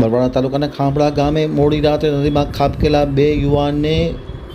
બરવાડા તાલુકાના ખાંભળા ગામે મોડી રાત્રે નદીમાં ખાબકેલા બે યુવાનને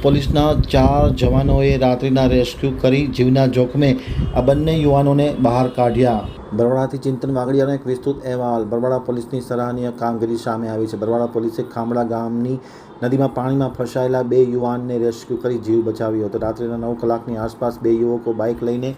પોલીસના ચાર જવાનોએ રાત્રિના રેસ્ક્યુ કરી જીવના જોખમે આ બંને યુવાનોને બહાર કાઢ્યા. બરવાડાથી ચિંતન વાગડિયાનો એક વિસ્તૃત અહેવાલ. બરવાડા પોલીસની સરાહનીય કામગીરી સામે આવી છે. બરવાડા પોલીસે ખાંભળા ગામની નદીમાં પાણીમાં ફસાયેલા બે યુવાનને રેસ્ક્યુ કરી જીવ બચાવ્યો હતો. રાત્રિના નવ કલાકની આસપાસ બે યુવકો બાઇક લઈને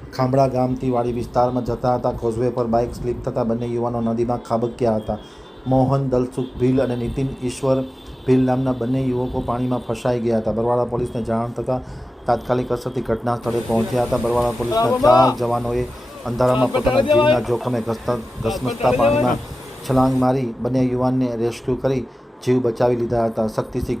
ખાંભળા ગામથી વાડી વિસ્તારમાં જતા હતા. કોઝવે પર બાઇક સ્લીપ થતાં બંને યુવાનો નદીમાં ખાબક્યા હતા. મોહન દલસુખ ભીલ અને નીતિન ઈશ્વર ભીલ નામના બંને યુવકો પાણીમાં ફસાઈ ગયા હતા. બરવાડા પોલીસને જાણ થતાં તાત્કાલિક અસરથી ઘટના સ્થળે પહોંચ્યા હતા. બરવાડા પોલીસના ચાર જવાનોએ અંધારામાં પોતાના જીવના જોખમે ઘસમસતા પાણીમાં છલાંગ મારી બંને યુવાનને રેસ્ક્યુ કરી જીવ બચાવી લીધા હતા. શક્તિસિંહ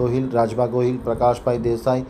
ગોહિલ રાજભા ગોહિલ પ્રકાશભાઈ દેસાઈ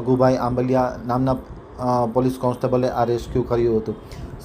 અગુભાઈ આંબલિયા નામના પોલીસ કોન્સ્ટેબલે આ રેસ્ક્યુ કર્યું હતું.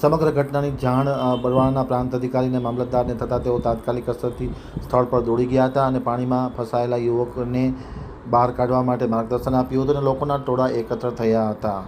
સમગ્ર ઘટનાની જાણ બરવાળાના પ્રાંત અધિકારીને મામલતદારને થતાં તેઓ તાત્કાલિક અસરથી સ્થળ પર દોડી ગયા હતા અને પાણીમાં ફસાયેલા યુવકને બહાર કાઢવા માટે માર્ગદર્શન આપ્યું હતું અને લોકોના ટોળા એકત્ર થયા હતા.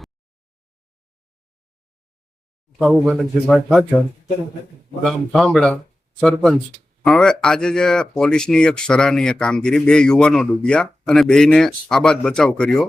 ગામ સરપંચ. હવે આજે જે પોલીસની એક સરાહનીય કામગીરી બે યુવાનો ડૂબ્યા અને બેને આબાદ બચાવ કર્યો.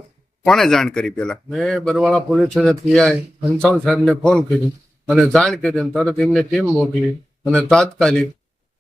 કોને જાણ કરી પેલા? મેં બરવાળા પોલીસ સ્ટેશન પીઆઈ સાહેબ સાહેબને ફોન કરી અને જાણ કરી અને તરત એમને ટીમ મોકલી અને તાત્કાલિક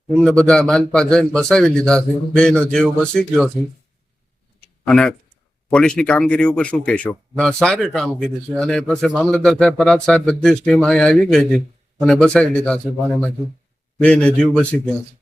એમને બધા માનપા જઈને બસાવી લીધા છે. બેનો જીવ બસી ગયો છે. અને પોલીસની કામગીરી ઉપર શું કહેશો? ના સારી કામગીરી છે. અને પછી મામલતદાર સાહેબ પરાજ સાહેબ બધી જ ટીમ અહીં આવી ગઈ છે અને બસાવી લીધા છે પાણીમાંથી. બેને જીવ બસી ગયા છે.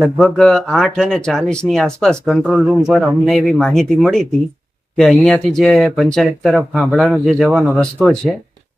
લગભગ આઠ અને ચાલીસની આસપાસ કંટ્રોલ રૂમ પર અમને એવી માહિતી મળી હતી કે અહીંયાથી જે પંચાયત તરફ ખાંભળાનો જે જવાનો રસ્તો છે,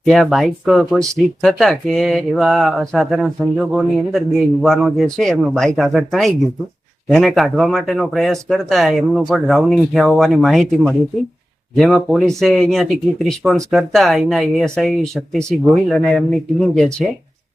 ત્યાં બાઇક કોઈ સ્લીપ થતા કે એવા અસાધારણ સંજોગોની અંદર બે યુવાનો જે છે, એમનું બાઇક આગળ તણાઈ ગયું હતું. તેને કાઢવા માટેનો પ્રયાસ કરતા એમનું પણ ડ્રાઉનિંગ થયા હોવાની માહિતી મળી હતી. જેમાં પોલીસે અહીંયાથી ક્વિક રિસ્પોન્સ કરતા અહીંના એએસઆઈ શક્તિસિંહ ગોહિલ અને એમની ટીમ જે છે,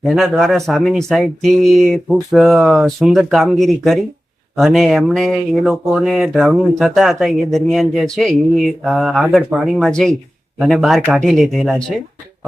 એના દ્વારા સામેની સાઈડથી ખૂબ સુંદર કામગીરી કરી અને એમણે એ લોકોને ડ્રાઉનિંગ થતા હતા, એ દરમિયાન જે છે એ આગળ પાણીમાં જઈ અને બહાર કાઢી લીધેલા છે.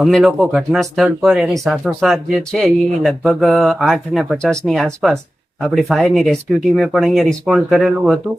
અમે લોકો ઘટના સ્થળ પર એની સાથોસાથ જે છે એ લગભગ આઠ ને પચાસની આસપાસ આપણી ફાયરની રેસ્ક્યુ ટીમે પણ અહીંયા રિસ્પોન્ડ કરેલું હતું.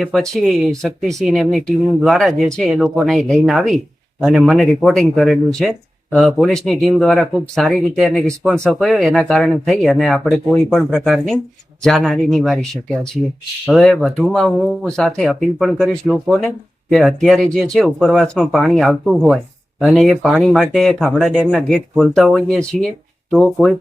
એ પછી શક્તિસિંહ એમની ટીમ દ્વારા જે છે એ લોકોને લઈને આવી અને મને રિપોર્ટિંગ કરેલું છે. પોલીસની ટીમ દ્વારા ખૂબ સારી રીતે એને રિસ્પોન્સ અપાયો. એના કારણે થઈ અને આપણે કોઈ પણ પ્રકારની જાનહાની નિવારી શક્યા છીએ. હવે વધુમાં હું સાથે અપીલ પણ કરીશ લોકોને કે અત્યારે જે છે ઉપરવાસમાં પાણી આવતું હોય અને એ પાણી માટે ખામડા ડેમના ગેટ ખોલતા હોઈએ છીએ, તો કોઈ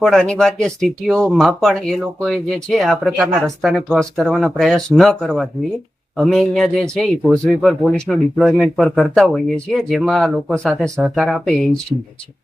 પણ અનિવાર્ય સ્થિતિઓમાં પણ એ લોકોએ જે છે આ પ્રકારના રસ્તાને ક્રોસ કરવાના પ્રયાસ ન કરવા જોઈએ. અમે અહીંયા જે છે એ કોઝવે પર પોલીસનું ડિપ્લોયમેન્ટ પર કરતા હોઈએ છીએ, જેમાં લોકો સાથે સહકાર આપે એ ઈચ્છીએ છીએ